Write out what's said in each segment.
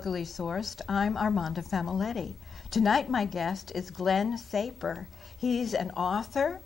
Locally Sourced. I'm Armanda Famiglietti. Tonight, my guest is Glenn Sapir. He's an author,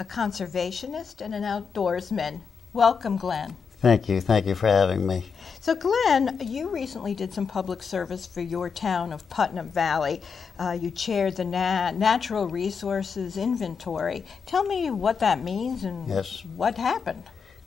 a conservationist, and an outdoorsman. Welcome, Glenn. Thank you. Thank you for having me. So, Glenn, you recently did some public service for your town of Putnam Valley. Uh, you chaired the Na- Natural Resources Inventory. Tell me what that means and Yes. what happened.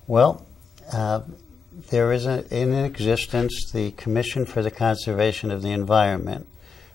Well, uh, there is a, in existence the Commission for the Conservation of the Environment,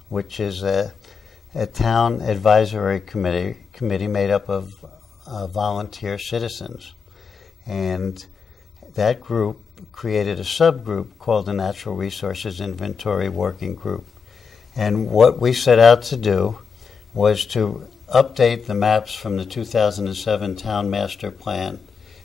which is a, a town advisory committee committee made up of uh, volunteer citizens, and that group created a subgroup called the Natural Resources Inventory Working Group. And what we set out to do was to update the maps from the 2007 Town Master Plan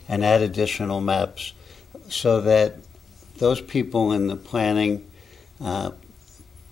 and add additional maps so that those people in the planning uh,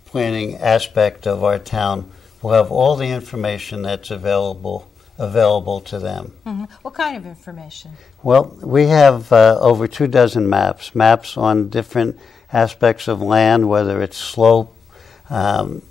planning aspect of our town will have all the information that's available available to them. Mhm. What kind of information? Well, we have uh, over two dozen maps, maps on different aspects of land, whether it's slope, um,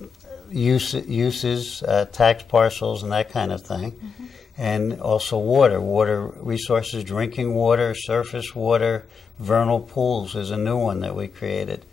use, uses, uh, tax parcels, and that kind of thing. And also water, water resources, drinking water, surface water, vernal pools is a new one that we created.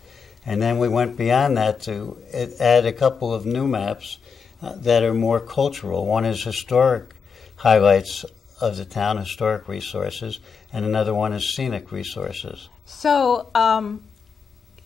And then we went beyond that to add a couple of new maps uh, that are more cultural. One is historic highlights of the town, historic resources, and another one is scenic resources. So, um,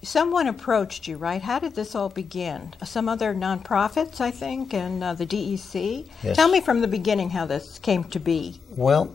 someone approached you, right? How did this all begin? Some other nonprofits, I think, and uh, the DEC. Yes. Tell me from the beginning how this came to be. Well,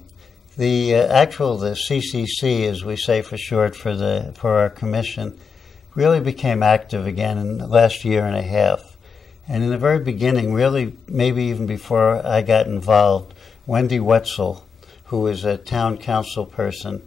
the uh, actual the CCC, as we say for short for the for our commission, really became active again in the last year and a half. And in the very beginning, really maybe even before I got involved, Wendy Whetsel, who is a town council person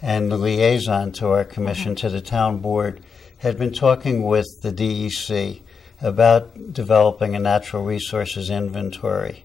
and the liaison to our commission to the town board, had been talking with the DEC about developing a natural resources inventory.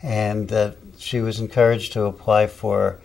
And uh, she was encouraged to apply for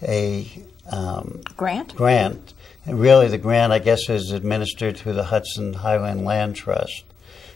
a um, Grant? grant. And really, the grant, I guess, is administered through the Hudson Highland Land Trust.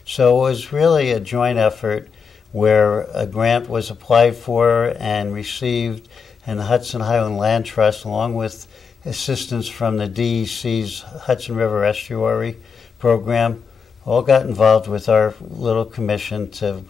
So it was really a joint effort where a grant was applied for and received, and the Hudson Highland Land Trust, along with assistance from the DEC's Hudson River Estuary program, all got involved with our little commission to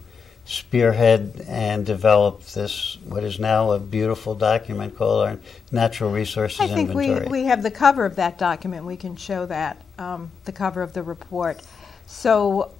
spearhead and develop this, what is now a beautiful document called our Natural Resources I think we, we have the cover of that document. We can show that, um, the cover of the report. So,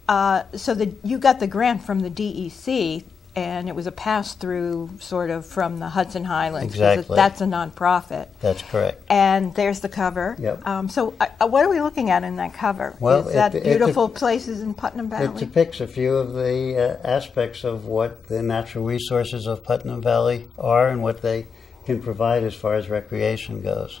uh, so the, you got the grant from the DEC, and it was a pass through sort of from the Hudson Highlands. Exactly. That's a nonprofit. That's correct. And there's the cover. Yep. Um, so, uh, what are we looking at in that cover? Well, Is it- that it- beautiful places in Putnam Valley? It depicts a few of the uh, aspects of what the natural resources of Putnam Valley are and what they can provide as far as recreation goes.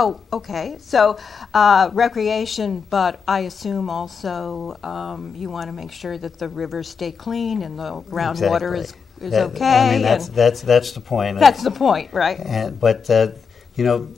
Oh, okay. So uh, recreation, but I assume also um, you want to make sure that the rivers stay clean and the groundwater is, Exactly. is That- okay. I mean, that's, that's, that's the point. that's the point, right? And, but uh, you know,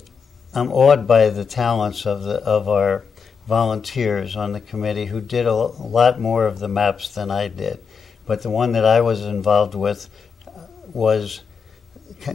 I'm awed by the talents of the of our volunteers on the committee who did a lot more of the maps than I did. But the one that I was involved with uh, was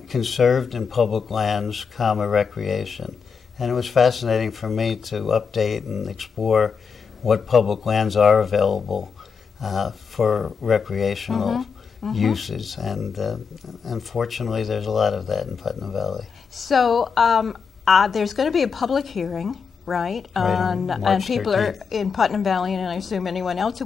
conserved in public lands, comma recreation, and it was fascinating for me to update and explore what public lands are available uh, for recreational uses, and uh, unfortunately, there's a lot of that in Putnam Valley. So um, uh, there's going to be a public hearing, right? Right, on and March people are in Putnam Valley, and I assume anyone else who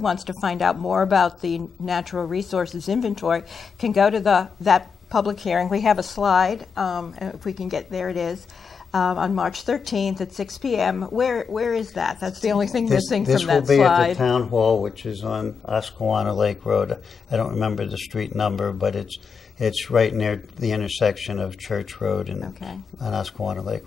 wants to find out more about the natural resources inventory can go to the that public hearing. We have a slide, um, if we can get there. It is. Um, on March 13th at 6 p.m. Where where is that? That's the only thing This, missing this from will that be slide. at the town hall, which is on Oscawana Lake Road. I don't remember the street number, but it's it's right near the intersection of Church Road and Okay. on Oscawana Lake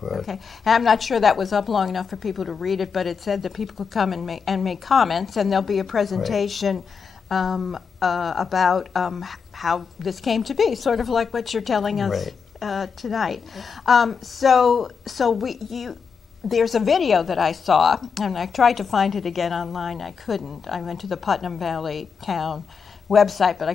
Road. Okay, and I'm not sure that was up long enough for people to read it, but it said that people could come and make and make comments, and there'll be a presentation um, uh, about um, how this came to be, sort of like what you're telling us Right. Uh, tonight. Um, so, so we you there's a video that I saw, and I tried to find it again online. I couldn't. I went to the Putnam Valley Town website, but I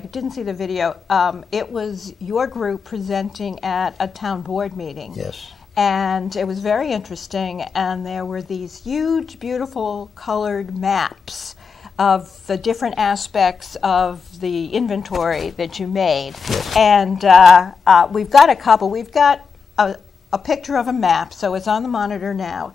didn't see the video. Um, it was your group presenting at a town board meeting. Yes. And it was very interesting, and there were these huge, beautiful colored maps of the different aspects of the inventory that you made. Yes. And uh, uh, we've got a couple. We've got a, a picture of a map, so it's on the monitor now.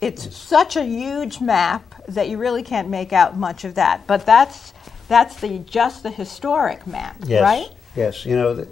It's such a huge map that you really can't make out much of that. But that's that's the just the historic map, Yes. right? Yes. You know,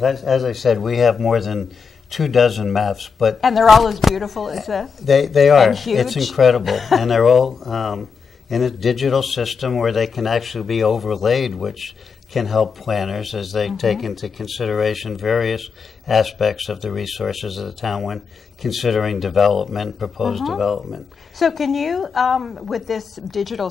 as, as I said, we have more than two dozen maps, but And they're all as beautiful as this. They, they are. It's incredible. and they're all um, in a digital system where they can actually be overlaid, which can help planners as they Mm-hmm. take into consideration various aspects of the resources of the town when considering development, proposed Mm-hmm. development. So, can you, um, with this digital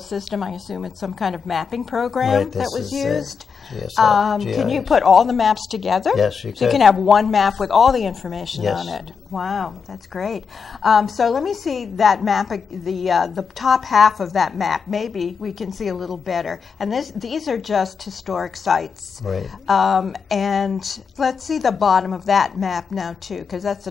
system, I assume it's some kind of mapping program Right, that was used? GSL, um, can you put all the maps together? Yes, you So you can have one map with all the information Yes. on it. Wow, that's great. Um, so let me see that map, the uh, the top half of that map. Maybe we can see a little better. And this, these are just historic sites. Right. Um, and let's see the bottom of that map now too, because that's the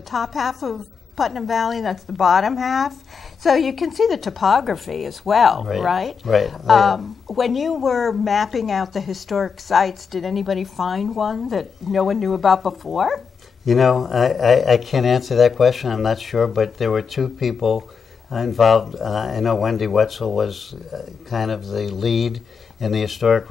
top half of Putnam Valley, and that's the bottom half. So you can see the topography as well, Right, right? right. Oh, yeah. Um, when you were mapping out the historic sites, did anybody find one that no one knew about before? You know, I, I, I can't answer that question. I'm not sure, but there were two people uh, involved. Uh, I know Wendy Whetsel was uh, kind of the lead in the historic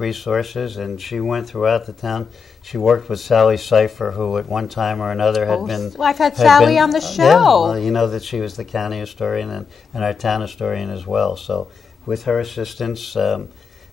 resources, and she went throughout the town. She worked with Sallie Sypher, who at one time or another had Oh, been. well, I've had Sally been- on the show. Yeah, well, you know that she was the county historian and, and our town historian as well. So, with her assistance, um,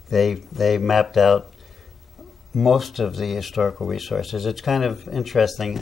they they mapped out most of the historical resources. It's kind of interesting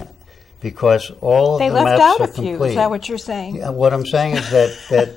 because all of They the left maps out are a few. complete. Is that what you're saying? Yeah, what I'm saying is that, that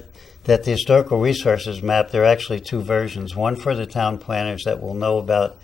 that the historical resources map there are actually two versions. One for the town planners that will know about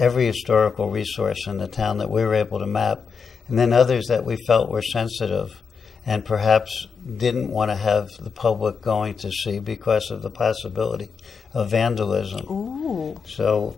every historical resource in the town that we were able to map, and then others that we felt were sensitive and perhaps didn't want to have the public going to see because of the possibility of vandalism. Ooh. So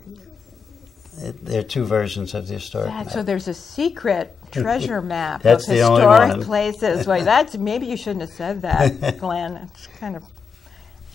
it, there are two versions of the historic That- map. so there's a secret treasure map That's of the only historic places. Well, that's maybe you shouldn't have said that, Glenn. It's kind of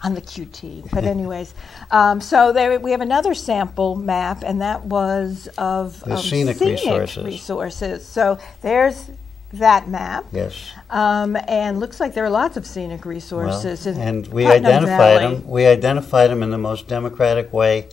on the QT. But anyways, um, so there we have another sample map, and that was of The of scenic resources. resources. So there's that map. yes. Um, and looks like there are lots of scenic resources. in and we Putnam identified Valley. them. We identified them in the most democratic way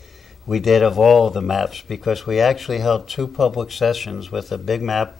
we did of all the maps because we actually held two public sessions with a big map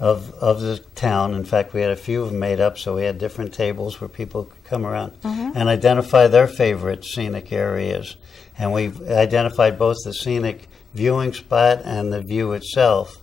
of of the town. In fact, we had a few of them made up, so we had different tables where people could come around Mm-hmm. and identify their favorite scenic areas. And we identified both the scenic viewing spot and the view itself,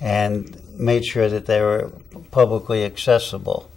and made sure that they were publicly accessible.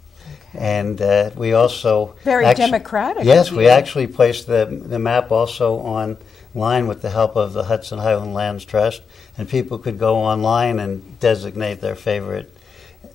And uh, we also Very actu- democratic Yes, we actually placed the the map also online with the help of the Hudson Highland Lands Trust, and people could go online and designate their favorite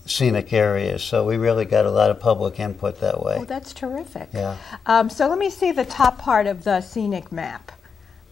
scenic areas. So we really got a lot of public input that way. Oh, that's terrific. Yeah. Um, so let me see the top part of the scenic map.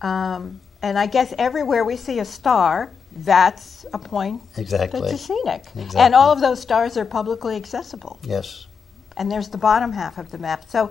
Um, and I guess everywhere we see a star, that's a point Exactly. that's a scenic. Exactly. And all of those stars are publicly accessible. Yes. And there's the bottom half of the map. So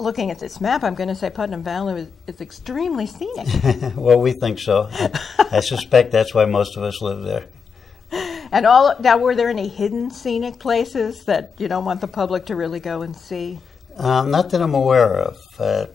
looking at this map, I'm going to say Putnam Valley is, is extremely scenic. well, we think so. I suspect that's why most of us live there. and all now, were there any hidden scenic places that you don't want the public to really go and see? Um, not that I'm aware of. Uh,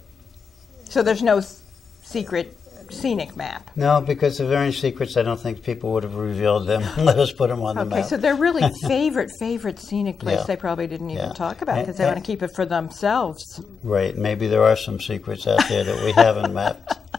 So there's no s- secret scenic map. no, because if there are any secrets, I don't think people would have revealed them let us put them on the map. Okay, so they're really favorite, favorite scenic place Yeah. they probably didn't even Yeah. talk about because they want to keep it for themselves. Right. Maybe there are some secrets out there that we haven't mapped.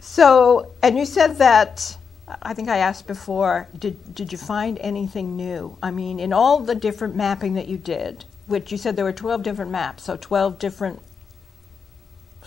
So, and you said that, I think I asked before, did, did you find anything new? I mean, in all the different mapping that you did, which you said there were 12 different maps, so 12 different.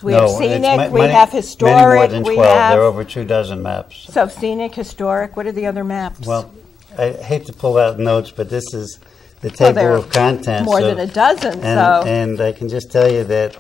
We have no, it's scenic, we many- have Many historic, more than we 12. have. There are over two dozen maps. So scenic, historic, what are the other maps? Well, I hate to pull out notes, but this is the Well, table there of contents. More of- than a dozen, and, so. and I can just tell you that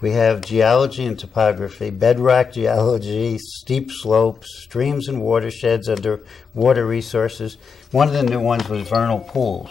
we have geology and topography, bedrock geology, steep slopes, streams and watersheds, under water resources. One of the new ones was vernal pools.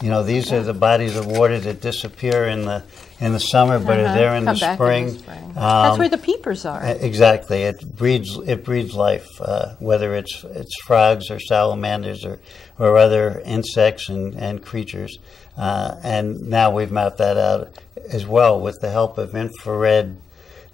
You know, these are the bodies of water that disappear in the in the summer, but are Uh-huh. there in the Come back spring. in the spring. That's Um, where the peepers are. Exactly. It breeds it breeds life, uh, whether it's it's frogs or salamanders or, or other insects and, and creatures. Uh, and now we've mapped that out as well with the help of infrared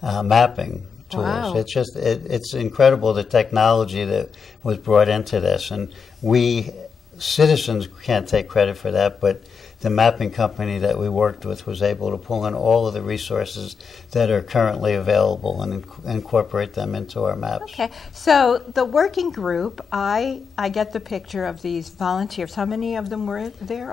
uh, mapping tools. Wow. It's just it, it's incredible the technology that was brought into this, and we citizens can't take credit for that, but the mapping company that we worked with was able to pull in all of the resources that are currently available and inc- incorporate them into our maps. Okay, so the working group, I I get the picture of these volunteers. How many of them were there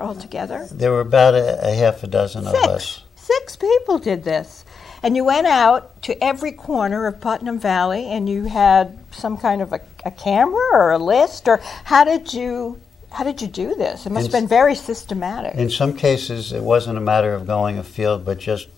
altogether? There were about a, a half a dozen of us. Six people did this. And you went out to every corner of Putnam Valley and you had some kind of a, a camera or a list or how did you how did you do this? It must have been very systematic. In some cases, it wasn't a matter of going afield, but just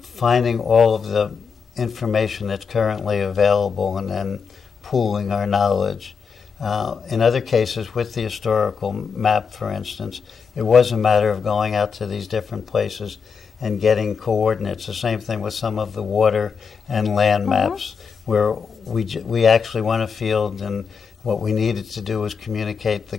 finding all of the information that's currently available and then pooling our knowledge. Uh, in other cases, with the historical map, for instance, it was a matter of going out to these different places and getting coordinates. The same thing with some of the water and land maps, where we, we actually went afield and what we needed to do was communicate the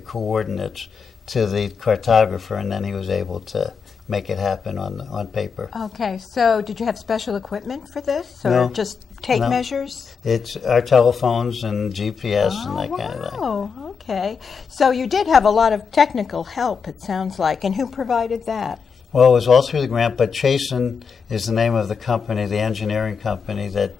coordinates to the cartographer, and then he was able to make it happen on on paper. Okay, so did you have special equipment for this or No. just tape No. measures? It's our telephones and GPS and Oh, that kind of thing. Oh, Okay. So you did have a lot of technical help, it sounds like. And who provided that? Well, it was all through the grant, but Chazen is the name of the company, the engineering company that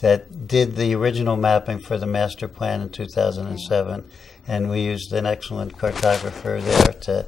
that did the original mapping for the master plan in 2007, and we used an excellent cartographer there to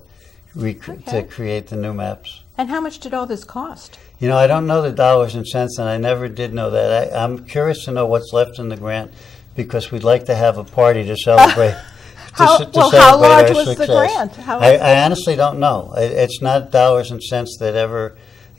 Okay. to create the new maps. And how much did all this cost? You know, I don't know the dollars and cents, and I never did know that. I, I'm curious to know what's left in the grant because we'd like to have a party to celebrate. to How- to well, how large was the grant? How- I, I honestly don't know. It, it's not dollars and cents that ever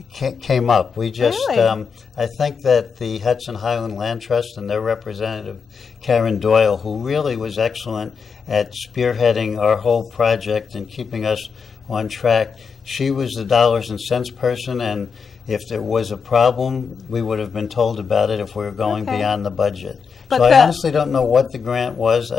came up. We just, Really? um, I think that the Hudson Highland Land Trust and their representative, Karen Doyle, who really was excellent at spearheading our whole project and keeping us on track, she was the dollars and cents person, and if there was a problem, we would have been told about it if we were going Okay. beyond the budget. But so I honestly don't know what the grant was.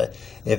If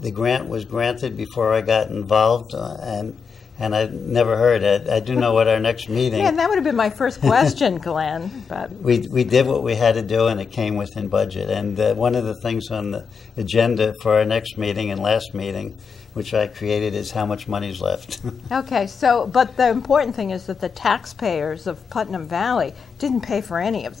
the grant was granted before I got involved, uh, and and I never heard it. I do know what our next meeting. Yeah, and that would have been my first question, Glenn. But we, we did what we had to do and it came within budget. And uh, one of the things on the agenda for our next meeting and last meeting, which I created, is how much money's left. okay, so but the important thing is that the taxpayers of Putnam Valley didn't pay for any of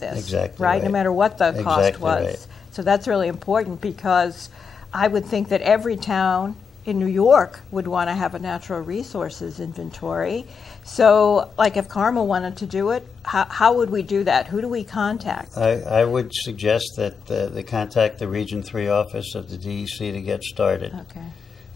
this. Exactly right. No matter what the cost was. right. So that's really important because I would think that every town in New York would want to have a natural resources inventory. So, like if Carmel wanted to do it, how, how would we do that? Who do we contact? I, I would suggest that uh, they contact the Region 3 office of the DEC to get started. Okay.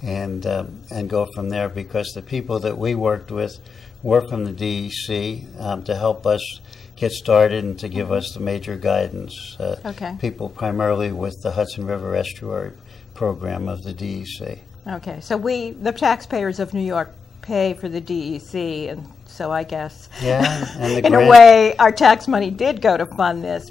and um, and go from there because the people that we worked with were from the DEC um, to help us get started and to give us the major guidance. Uh, Okay. People primarily with the Hudson River Estuary program of the DEC. Okay, so we, the taxpayers of New York, pay for the DEC, and so I guess, Yeah, and the in a way, our tax money did go to fund this,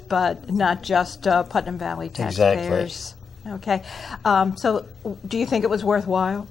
but not just uh, Putnam Valley Exactly. taxpayers. Okay, um, so do you think it was worthwhile?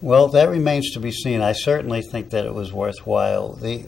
Well, that remains to be seen. I certainly think that it was worthwhile. The,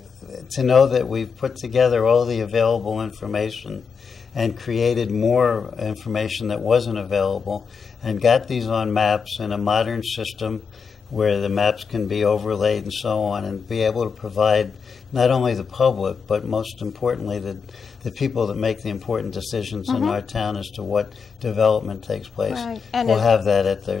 to know that we've put together all the available information and created more information that wasn't available and got these on maps in a modern system where the maps can be overlaid and so on and be able to provide not only the public but most importantly the, the people that make the important decisions in our town as to what development takes place Mm-hmm. Right. And will have that at their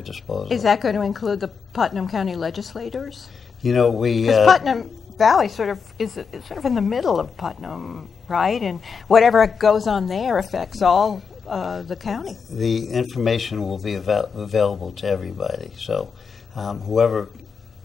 disposal. Is that going to include the Putnam County legislators? You know, we. Uh, Putnam Valley sort of is, is sort of in the middle of Putnam, right? And whatever goes on there affects all uh, the county. the information will be avail- available to everybody. So, um, whoever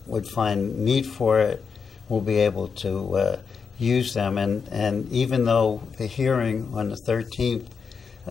would find need for it will be able to uh, use them. And, and even though the hearing on the 13th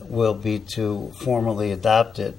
will be to formally adopt it,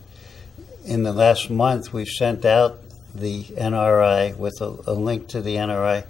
in the last month we've sent out the NRI with a, a link to the NRI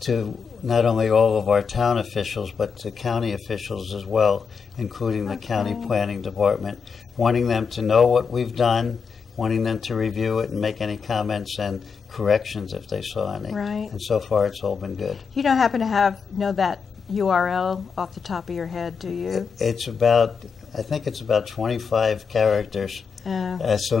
to not only all of our town officials, but to county officials as well, including the county planning department, wanting them to know what we've done, wanting them to review it and make any comments and corrections if they saw any. Right. And so far, it's all been good. You don't happen to have know that URL off the top of your head, do you? It's about, I think it's about 25 characters, Uh, uh, so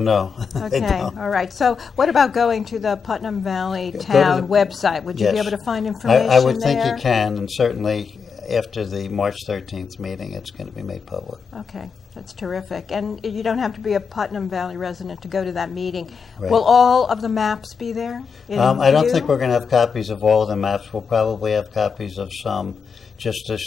no. Okay, all right. So what about going to the Putnam Valley Go to Town the- website? Would you be able to find I, information I would think there? you can, and certainly after the March 13th meeting, it's going to be made public. Okay, that's terrific. And you don't have to be a Putnam Valley resident to go to that meeting. Right. Will all of the maps be there? Um, I don't think we're going to have copies of all of the maps. We'll probably have copies of some, just to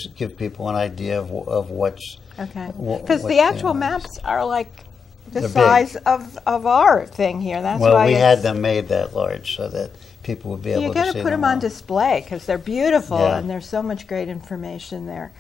give people an idea of, of what's. Okay, because the actual maps are like the They're big. size of, of our thing here. That's Well, why we had them made that large so that people would be able to see them. You got to put them all. on display because they're beautiful Yeah. and there's so much great information there.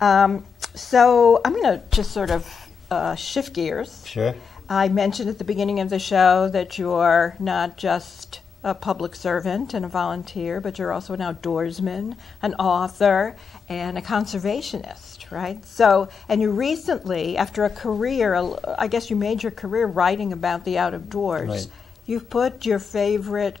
Um, so I'm going to just sort of uh, shift gears. Sure. I mentioned at the beginning of the show that you're not just a public servant and a volunteer, but you're also an outdoorsman, an author, and a conservationist, right? So, and you recently, after a career, I guess you made your career writing about the out of doors. Right. You've put your favorite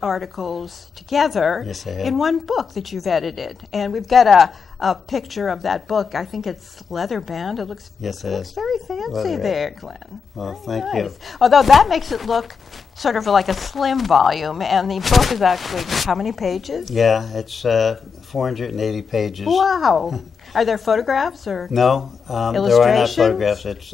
articles together Yes, in one book that you've edited. And we've got a, a picture of that book. I think it's leather bound. It looks, Yes, it looks is. very fancy Leather, there, Glenn. Well, Very thank you. Although that makes it look sort of like a slim volume, and the book is actually how many pages? Yeah, it's uh, 480 pages. Wow. Are there photographs or? No, um, there are not photographs. It's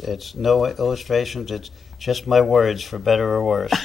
it's no illustrations. It's just my words, for better or worse.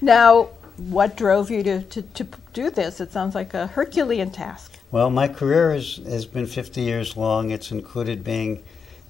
Now, what drove you to, to, to do this? It sounds like a Herculean task. Well, my career has, has been 50 years long. It's included being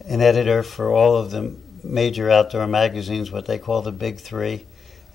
an editor for all of the major outdoor magazines, what they call the Big Three,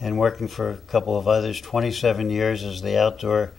and working for a couple of others. 27 years as the outdoor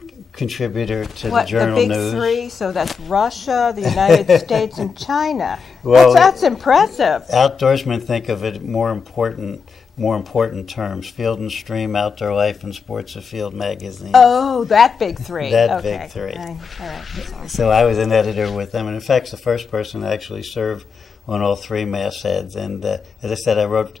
contributor to what the Journal the big News. three? So that's Russia, the United States, and China. Well, that's, that's impressive. Outdoorsmen think of it more important, more important terms: Field and Stream, Outdoor Life, and Sports Afield magazine. Oh, that big three. That big okay. three. All right. So I was an editor with them, and in fact, the first person to actually serve on all three mastheads. And uh, as I said, I wrote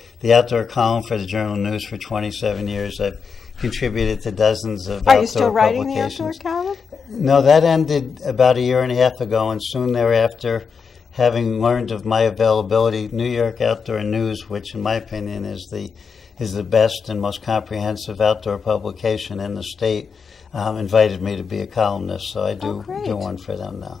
the outdoor column for the Journal News for 27 years. I've contributed to dozens of Are you still writing the outdoor column? No, that ended about a year and a half ago, and soon thereafter, having learned of my availability, New York Outdoor News, which in my opinion is the is the best and most comprehensive outdoor publication in the state, um, invited me to be a columnist. So I do Oh, do one for them now.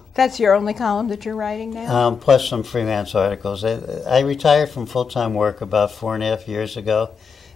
That's your only column that you're writing now? Um, plus some freelance articles. I, I retired from full time work about four and a half years ago,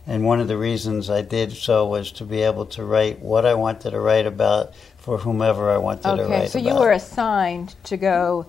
and one of the reasons I did so was to be able to write what I wanted to write about for whomever I wanted to write so about. So you were assigned to go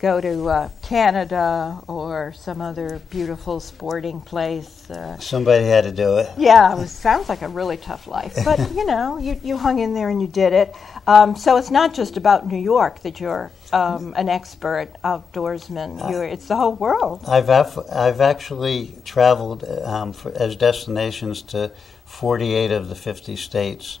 go to uh, Canada or some other beautiful sporting place. Uh, Somebody had to do it. yeah, it was, sounds like a really tough life, but you know, you, you hung in there and you did it. Um, so it's not just about New York that you're um, an expert outdoorsman. You're, it's the whole world. I've af- I've actually traveled um, for, as destinations to 48 of the 50 states,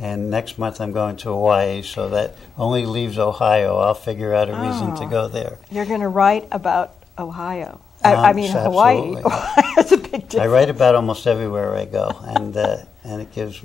and next month I'm going to Hawaii. So that only leaves Ohio. I'll figure out a reason to Oh. go there. You're going to write about Ohio. I, I Um, mean, so Hawaii. That's a big difference. I write about almost everywhere I go, and uh, and it gives.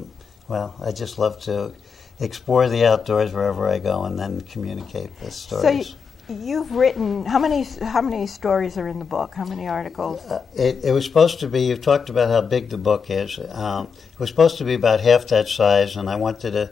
Well, I just love to explore the outdoors wherever I go, and then communicate the So stories. you, you've written how many how many stories are in the book? How many articles? It, it was supposed to be. You've talked about how big the book is. Um, it was supposed to be about half that size, and I wanted to.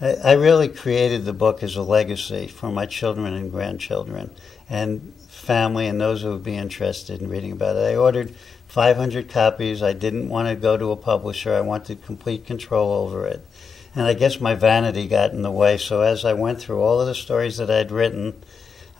I, I really created the book as a legacy for my children and grandchildren, and family, and those who would be interested in reading about it. I ordered 500 copies. I didn't want to go to a publisher. I wanted complete control over it, and I guess my vanity got in the way. So as I went through all of the stories that I'd written,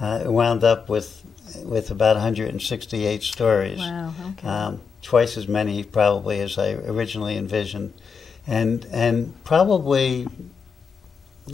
uh, it wound up with with about 168 stories Wow. Okay. um, twice as many probably as I originally envisioned. and and probably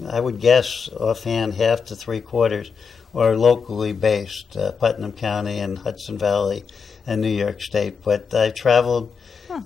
I would guess offhand half to three quarters are locally based, uh, Putnam County and Hudson Valley and New York State. But I traveled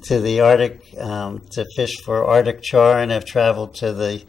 to the Arctic um, to fish for Arctic char, and I've traveled to the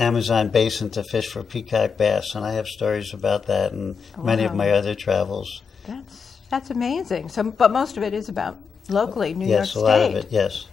Amazon basin to fish for peacock bass, and I have stories about that and many of my other travels. That's that's amazing. So, but most of it is about locally New yes, York a State. lot of it. Yes.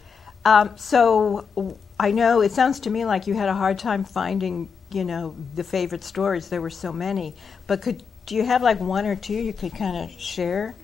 Um, so I know it sounds to me like you had a hard time finding, you know, the favorite stories. There were so many, but could do you have like one or two you could kind of share,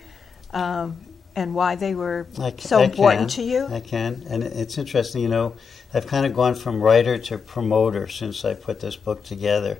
um, and why they were I so I important can. to you? I can, and it's interesting. You know, I've kind of gone from writer to promoter since I put this book together,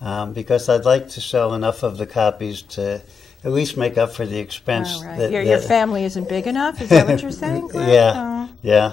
um, because I'd like to sell enough of the copies to at least make up for the expense. Right. that- your, your family isn't big enough. Is that what you're saying? Glenn? Yeah, Oh. yeah.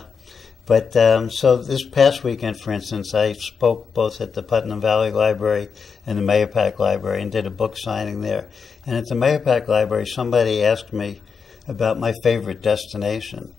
But um, so this past weekend, for instance, I spoke both at the Putnam Valley Library and the Mahopac Library and did a book signing there. And at the Mahopac Library, somebody asked me about my favorite destination,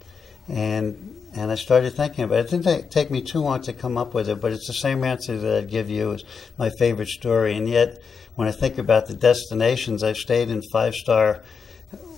and and I started thinking about it. It didn't take, me too long to come up with it, but it's the same answer that I'd give you as my favorite story. And yet, when I think about the destinations, I've stayed in five star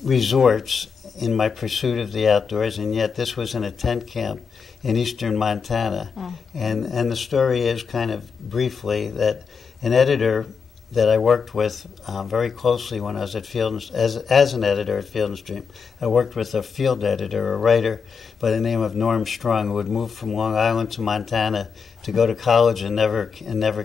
resorts in my pursuit of the outdoors, and yet this was in a tent camp in eastern Montana. Mm. And and the story is kind of briefly that an editor that I worked with um, very closely when I was at Field and, as as an editor at Field and Stream. I worked with a field editor, a writer by the name of Norm Strung, who had moved from Long Island to Montana to go to college and never and never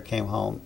came home.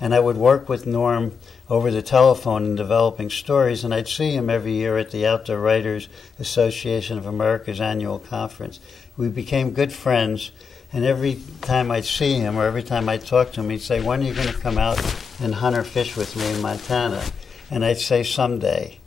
And I would work with Norm over the telephone in developing stories, and I'd see him every year at the Outdoor Writers Association of America's annual conference. We became good friends, and every time I'd see him or every time I'd talk to him, he'd say, When are you going to come out and hunt or fish with me in Montana? And I'd say, Someday.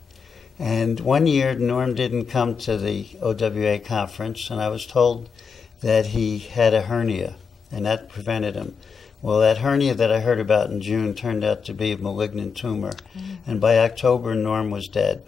And one year, Norm didn't come to the OWA conference, and I was told that he had a hernia, and that prevented him. Well, that hernia that I heard about in June turned out to be a malignant tumor, mm-hmm. and by October, Norm was dead.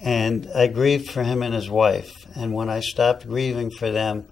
And I grieved for him and his wife, and when I stopped grieving for them,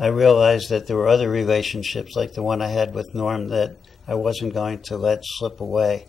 I realized that there were other relationships like the one I had with Norm that I wasn't going to let slip away.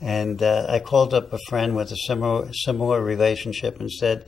And uh, I called up a friend with a similar similar relationship and said,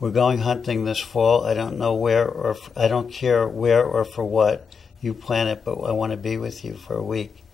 "We're going hunting this fall. I don't know where or f- I don't care where or for what. You plan it, but I want to be with you for a week."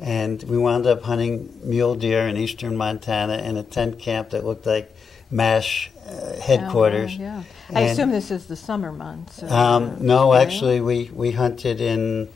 And we wound up hunting mule deer in eastern Montana in a tent camp that looked like MASH uh, headquarters. Oh, yeah. I assume this is the summer months. um, no, right? actually, we, we hunted in,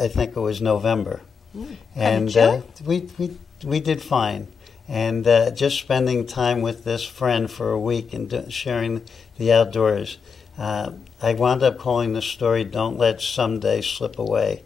I think it was November, Kinda and uh, we, we we did fine. And uh, just spending time with this friend for a week and do, sharing the outdoors, uh, I wound up calling the story "Don't Let Someday Slip Away,"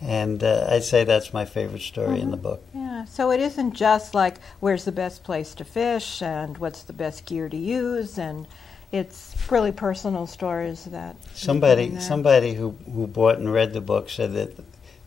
and uh, I'd say that's my favorite story in the book. Yeah, so it isn't just like where's the best place to fish and what's the best gear to use, and it's really personal stories that you put in Somebody, somebody who, who bought and read the book said that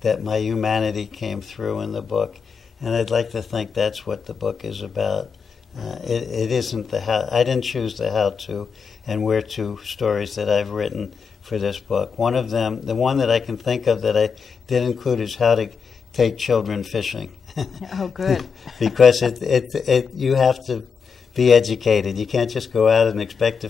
that my humanity came through in the book, and I'd like to think that's what the book is about. Uh, it, it isn't the how. I didn't choose the how to and where to stories that I've written for this book. One of them, the one that I can think of that I did include, is how to take children fishing. Oh, good. because it, it, it, you have to be educated. You can't just go out and expect to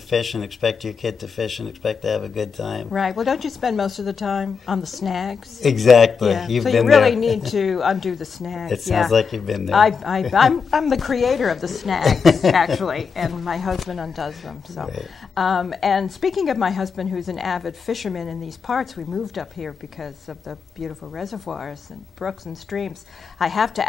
fish and expect your kid to fish and expect to have a good time. Right. Well, don't you spend most of the time on the snags? Exactly. Yeah. You've so you really need to undo the snags. It sounds yeah. like you've been there. I, I, I'm, I'm the creator of the snags, actually, and my husband undoes them. So, Right. um, and speaking of my husband, who's an avid fisherman in these parts, we moved up here because of the beautiful reservoirs and brooks and streams. I have to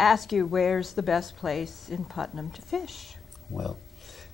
ask you, where's the best place in Putnam to fish? Well,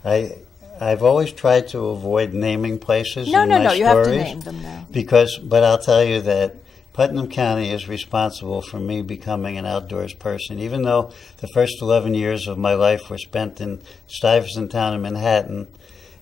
I I've always tried to avoid naming places No, in no, my no. You have to name them now. because, but I'll tell you that Putnam County is responsible for me becoming an outdoors person. Even though the first 11 years of my life were spent in Stuyvesant Town in Manhattan,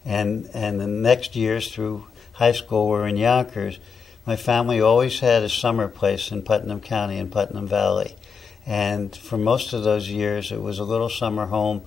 and and the next years through high school were in Yonkers, my family always had a summer place in Putnam County in Putnam Valley, and for most of those years it was a little summer home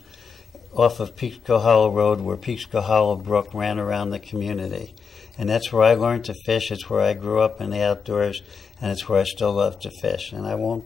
off of Peekskill Hollow Road where Peekskill Hollow Brook ran around the community. And that's where I learned to fish. It's where I grew up in the outdoors, and it's where I still love to fish. And I won't,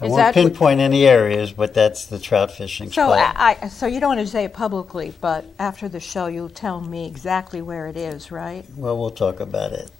I Is won't pinpoint any areas, but that's the trout fishing So spot. I, I- so you don't want to say it publicly, but after the show, you'll tell me exactly where it is, right? well, we'll talk about it.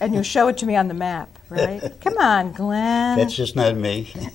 And you'll show it to me on the map, right? Come on, Glenn. That's just not me.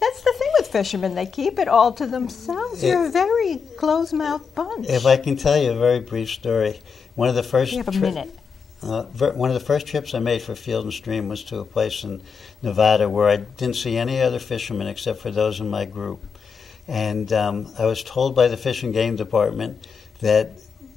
That's the thing with fishermen; they keep it all to themselves. You're a very close-mouthed bunch. If I can tell you a very brief story, one of the first you have a minute. Uh, one of the first trips I made for Field and Stream was to a place in Nevada where I didn't see any other fishermen except for those in my group. And um, I was told by the Fish and Game Department that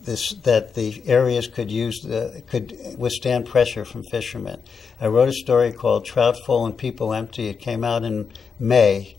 this that the areas could use the, could withstand pressure from fishermen. I wrote a story called "Trout Full and People Empty." It came out in May,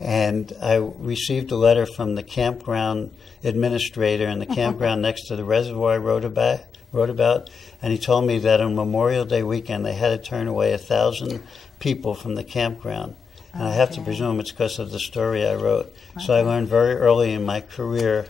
and I received a letter from the campground administrator in the uh-huh. campground next to the reservoir I wrote about, wrote about, and he told me that on Memorial Day weekend they had to turn away a thousand people from the campground. And I have to presume it's because of the story I wrote. So I learned very early in my career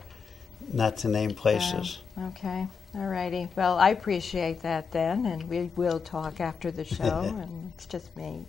not to name places. Okay. All righty. Well, I appreciate that then, and we will talk after the show, and it's just me.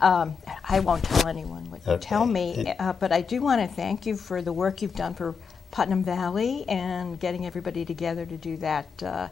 Um, I won't tell anyone what you Okay. tell me, uh, but I do want to thank you for the work you've done for Putnam Valley and getting everybody together to do that uh,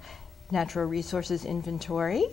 natural resources inventory.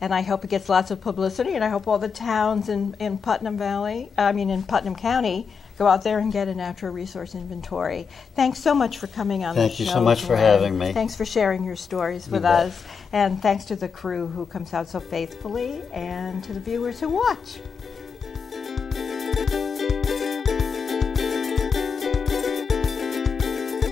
And I hope it gets lots of publicity, and I hope all the towns in, in Putnam Valley, I mean in Putnam County, go out there and get a natural resource inventory. Thanks so much for coming on the show. Thank you so much for having me. Thanks for sharing your stories with bet. us. And thanks to the crew who comes out so faithfully and to the viewers who watch.